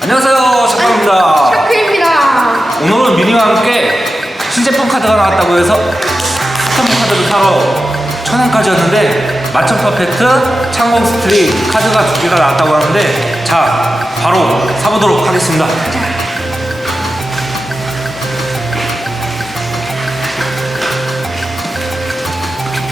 안녕하세요 작가입니다 샤크입니다. 오늘은 미니와 함께 신제품 카드가 나왔다고 해서 스톰 카드를 사러 천안까지였는데 마천 퍼펙트 창공 스트림 카드가 두 개가 나왔다고 하는데 자 바로 사보도록 하겠습니다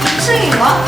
학생인가?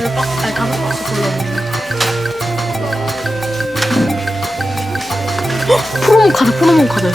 열 박, 아니 다섯 박스 골랐는 데. 프로모 카드, 프로모 카드.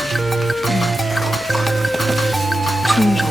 진짜.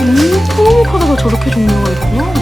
음, 프로모 카드가 저렇게 종류가 있구나.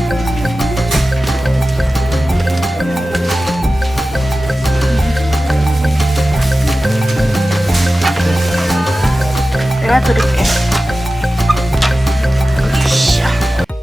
내가 들을게.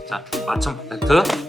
자 마천 퍼펙트.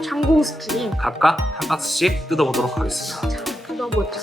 각각 한 박스씩 뜯어보도록 하겠습니다 자, 뜯어보자.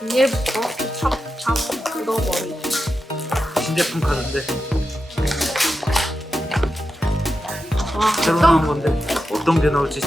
비닐부터 찹찹 뜯어버리기. 신제품 카드인데 와, 새로 나온 건데 어떤 게 나올지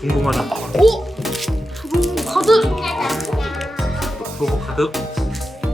궁금하다 오! 프로 카드! 프로모 카드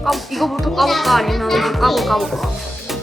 까, 이거부터 까볼까? 아니면 이거 까고 까볼까?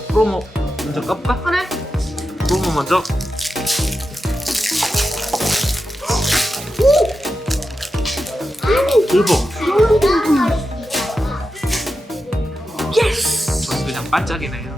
프로모 먼저 까볼까? 그래? 프로모 먼저 대박 예스! 전 그냥 반짝이네요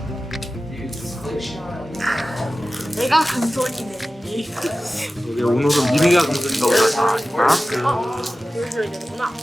내가 금손이네. 이게 오늘은 미니가 금손인가 보다 아, 되는구나.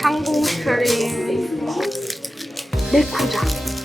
항공 스트림 레쿠자.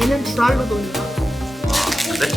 얘는 두랄로 돈이야. 그 그래?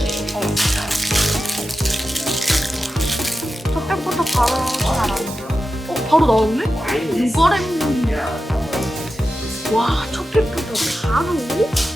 첫 백부터 바로 않았는데. 어, 바로 나왔네? 누가렘. 와, 첫 백부터 바로?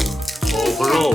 있습니다. 어 별로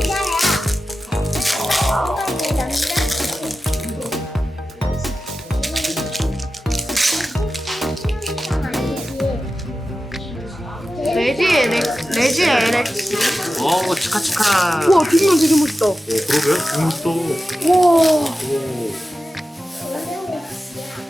레지 LX, 레지 LX. 어 치카치카 우와, 뒷면 되게 멋있다. 오 그러게요 재밌어 우와.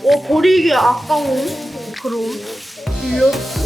오 와, 버리기 아까운 그런 빌렸어.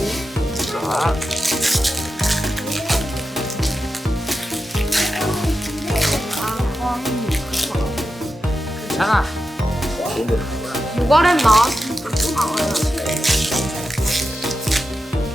자, 괜찮아 나와야 돼.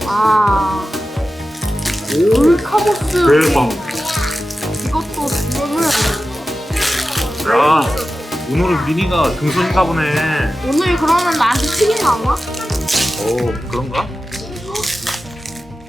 와. 울카보스. 대박 이것도 지금은 야 오늘은 미니가 금손인가 보네 오늘 그러면 나한테 튀긴 나와? 오 그런가?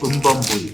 음반보이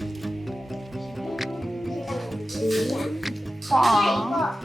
와. 와.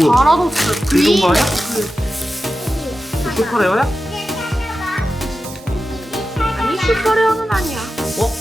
뭐야? 바라도스 그린 거 아니야? 그- 슈퍼레어야? 아니 슈퍼레어는 아니야. 어?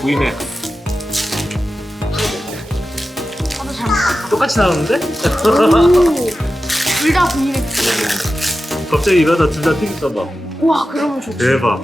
보이네. 저도 잘못 봤다. 똑같이 나오는데? 둘다 분리했지. 갑자기 이러다 둘 다 튀길까봐. 와 그러면 좋지. 대박.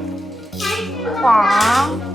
와.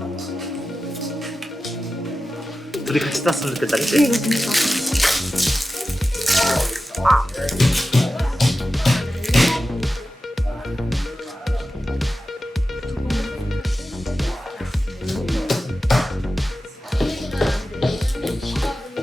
둘이 같이 땄으면 좋겠다 그치? 그러니까 진짜.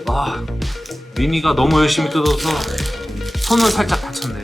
와 미미가 너무 열심히 뜯어서 손을 살짝 다쳤네요.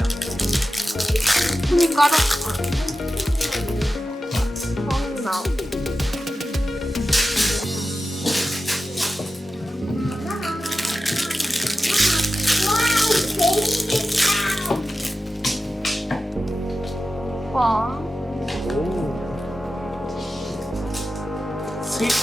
손이 까닥.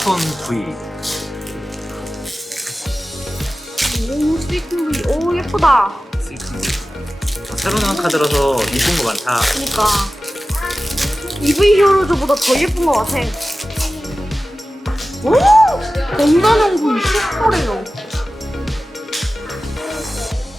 스위톤 V. 오, 스티커비. 오, 예쁘다. 스위톤 V. 새로 나온 카드라서 이쁜 거 많다. 그니까. EV 히어로즈보다 더 예쁜 것 같아. 오! 건강용품 슈퍼래요.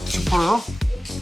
슈퍼요?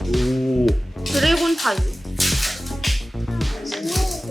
오. 드래곤 타일.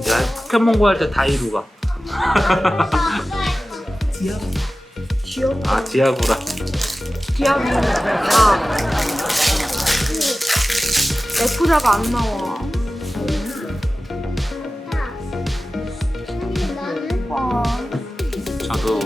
야 포켓몬고 할 때 다이루가. 귀여워. 아 디아구라. 디아블로가 F자가 안 나와. 와. 저도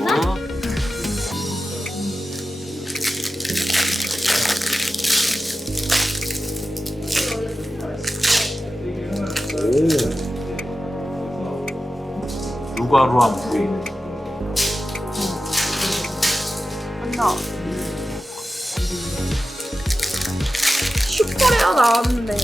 오 루가루한 부인 슈퍼레어 나왔는데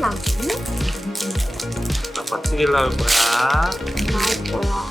나 아빠 튀길 나올 거야. 나올 거야.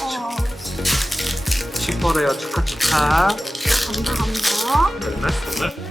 어, 슈퍼레어 축하 축하. 감사 감사. 정말 정말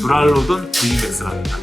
두랄로돈 VMAX랍니다.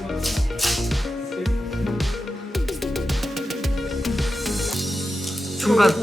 순간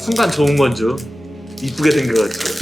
순간 좋은 건줄 이쁘게 생겨가지고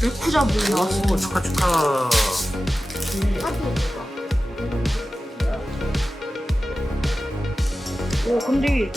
레쿠자 물 나왔어. 오 축하 축하 오 근데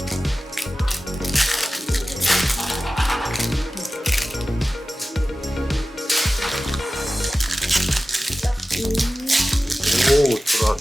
오 두랄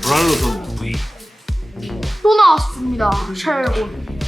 두랄로돈 V 또 나왔습니다. 쉘곤.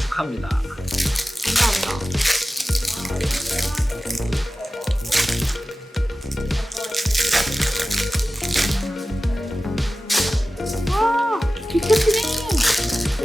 축하합니다.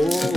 오내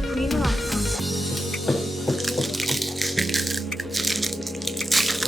부인은 아니야.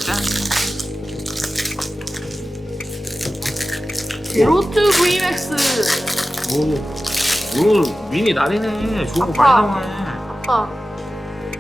짠 제로투 VMAX. 오 오늘 미니 날이네 좋은 거 아빠. 많이 나오네 아빠,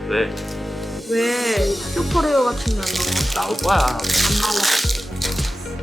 왜 왜 슈퍼레어 같은 게 안 나와? 나올 거야 안 나와.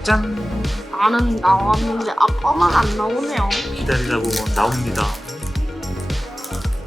짠 나는 나왔는데 아빠만 안 나오네요. 기다리다 보면 나옵니다.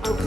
아이고.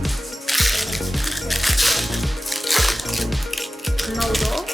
안 나오죠?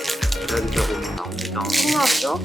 기다리다 보면 나옵니다. 안 나왔죠?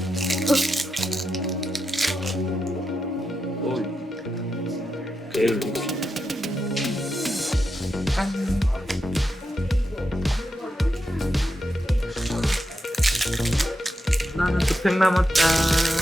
나는 두팩 남았다.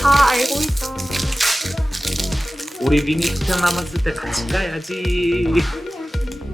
다 알고 있어. 우리 미니 두팩 남았을 때 같이 가야지.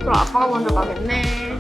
그럼 아빠가 먼저 가겠네.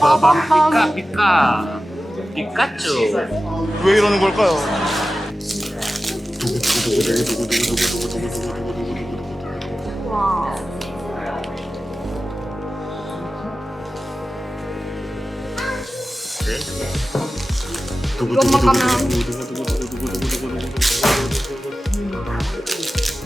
빠밤 피카 피카 피카츄 왜 이러는 걸까요? 와. 이것만 가면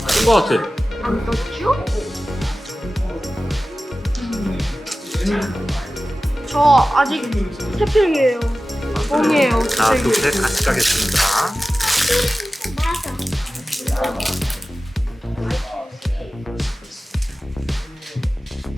뜬거 같아. 안 떴죠? 저 아직 태평이에요. 뻥이에요. 자, 태평이. 둘셋 같이 가겠습니다.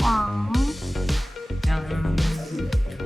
와.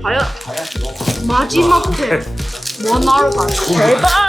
과연 마지막 태. 뭐 나올까? 제발.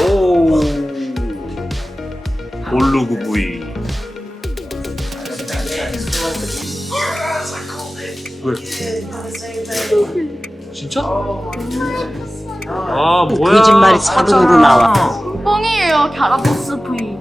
오. 볼루구 부위. 왜? 진짜? 아 뭐야? 거짓말이 자동으로 나와. 뻥이에요. 갸라보스 V.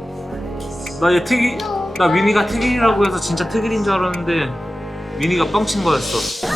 나얘 특이, 나 미니가 특이라고 해서 진짜 특이인 줄 알았는데 미니가 뻥친 거였어.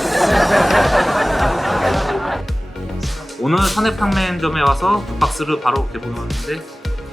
오늘 선해판매점에 와서 두 박스를 바로 개봉했는데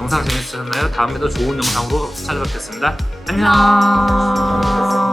영상 재밌으셨나요? 다음에도 좋은 영상으로 찾아뵙겠습니다. 안녕.